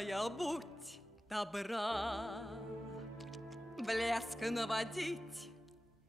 милая, будь добра, Блеск наводить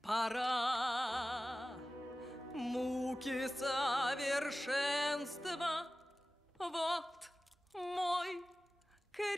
пора, Муки совершенства, вот мой крест.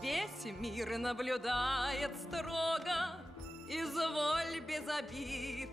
Весь мир наблюдает строго, Изволь без обид.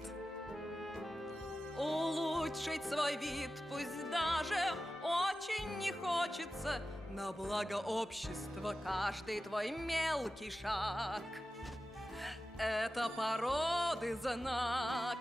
Улучшить свой вид пусть даже очень не хочется, На благо общества каждый твой мелкий шаг — Это породы знак.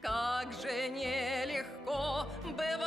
Как же нелегко бывает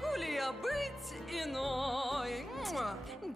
Могу ли я быть иной?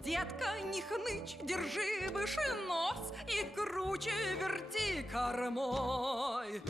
Детка, не хнычь, держи выше нос И круче верти кормой.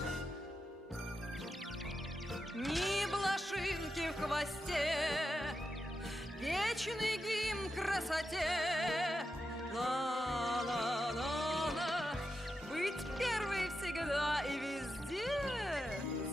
Ни блошинки в хвосте Вечный гимн красоте. Ла-ла-ла-ла Быть первой всегда и везде.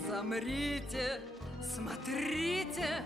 Замрите, смотрите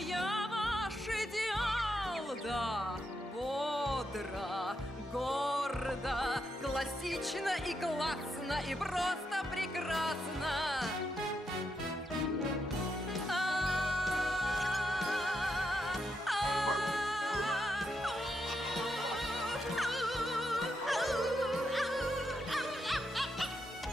Я ваш идеал, да Бодро, гордо Классично и классно И просто прекрасно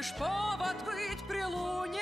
Лишь повод быть при луне.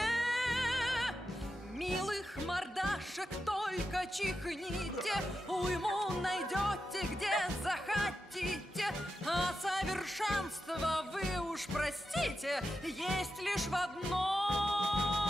Милых мордашек только чихните. Уйму найдете, где захотите. А совершенство вы уж простите. Есть лишь в одном